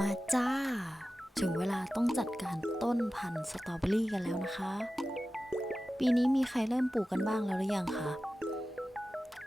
มาจ้า ถึงเวลาต้องจัดการต้นพันธุ์สตรอเบอรี่กันแล้วนะคะ ปีนี้มีใครเริ่มปลูกกันบ้างแล้วหรือยังคะ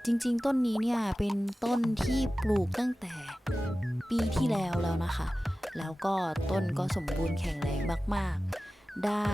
จริงๆ ต้นนี้เนี่ยเป็นต้นที่ปลูกตั้งแต่ปีที่แล้วแล้วนะคะ แล้วก็ต้นก็สมบูรณ์แข็งแรงมากๆ ได้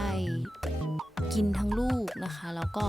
กินทั้งลูกนะคะ แล้วก็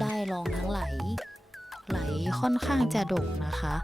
ได้รองทั้งไหล ไหลค่อนข้างจะดกนะคะ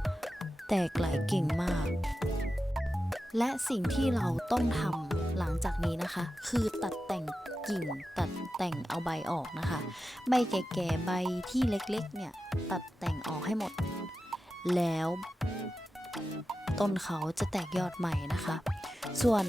แตกไหลเก่งมาก และสิ่งที่เราต้องทำหลังจากนี้นะคะ คือตัดแต่งกิ่งตัดแต่งเอาใบออกนะคะ ใบแก่ๆใบที่เล็กๆเนี่ยตัดแต่งออกให้หมด แล้วต้นเขาจะแตกยอดใหม่นะคะ ส่วน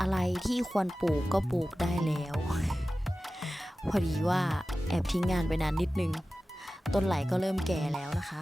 อะไรที่ควรปลูกก็ปลูกได้แล้ว พอดีว่าแอบทิ้งงานไปนานนิดนึง ต้นไหลก็เริ่มแก่แล้วนะคะ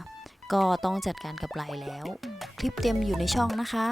ก็ต้องจัดการกับไหลแล้ว คลิปเต็มอยู่ในช่องนะคะ